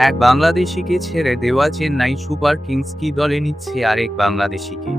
এক বাংলাদেশিকে ছেড়ে দেওয়া চেন্নাই সুপার কিংস কি দলে নিচ্ছে আরেক বাংলাদেশিকে।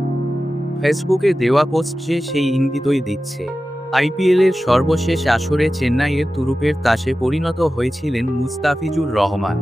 ফেসবুকে দেওয়া পোস্টে সেই ইঙ্গিতই দিচ্ছে। আইপিএলের সর্বশেষ আসরে চেন্নাইয়ের তুরুপের তাসে পরিণত হয়েছিলেন মুস্তাফিজুর রহমান।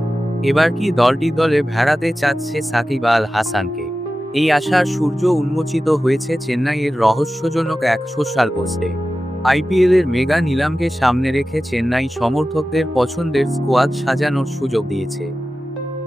এবার কি দলটি দলে ভেড়াতে চাচ্ছে সাকিব আল হাসানকে? এই আশার সূর্য উন্মোচিত হয়েছে চেন্নাইয়ের রহস্যজনক এক সোশ্যাল পোস্টে। আইপিএলের মেগা নিলামকে সামনে রেখে চেন্নাই সমর্থকদের পছন্দের স্কোয়াড সাজানোর সুযোগ দিয়েছে।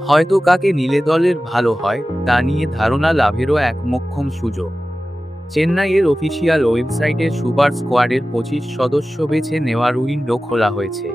হয়তো কাকে নিলে দলের ভালো হয়, তা নিয়ে ধারণা লাভেরও এক মোক্ষম সুযোগ। চেন্নাইয়ের অফিসিয়াল ওয়েবসাইটে সুপার স্কোয়াডের পঁচিশ সদস্য বেছে নেওয়ার উইন্ডো খোলা হয়েছে।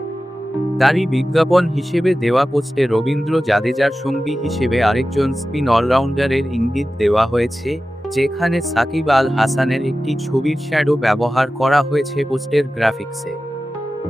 তারই বিজ্ঞাপন হিসেবে দেওয়া পোস্টে রবীন্দ্র জাদেজার সঙ্গী হিসেবে আরেকজন স্পিন অলরাউন্ডারের ইঙ্গিত দেওয়া হয়েছে যেখানে সাকিব আল হাসানের একটি ছবির শ্যাডো ব্যবহার করা হয়েছে পোস্টের গ্রাফিক্সে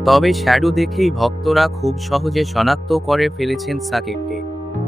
তবে শ্যাডো দেখেই ভক্তরা খুব সহজে শনাক্ত করে ফেলেছেন সাকিবকে।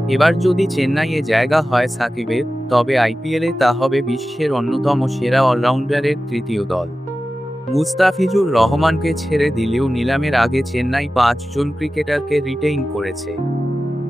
এবার যদি চেন্নাইয়ে জায়গা হয় সাকিবের, তবে আইপিএলে তা হবে বিশ্বের অন্যতম সেরা অলরাউন্ডারের তৃতীয় দল। মুস্তাফিজুর রহমানকে ছেড়ে দিলেও নিলামের আগে চেন্নাই পাঁচজন ক্রিকেটারকে রিটেইন করেছে।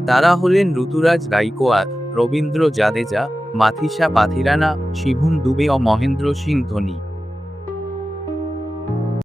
তারা হলেন ঋতুরাজ গাইকোয়াদ রবীন্দ্র জাদেজা মাথিসা পাথিরানা শিভুম দুবে ও মহেন্দ্র সিং ধোনি।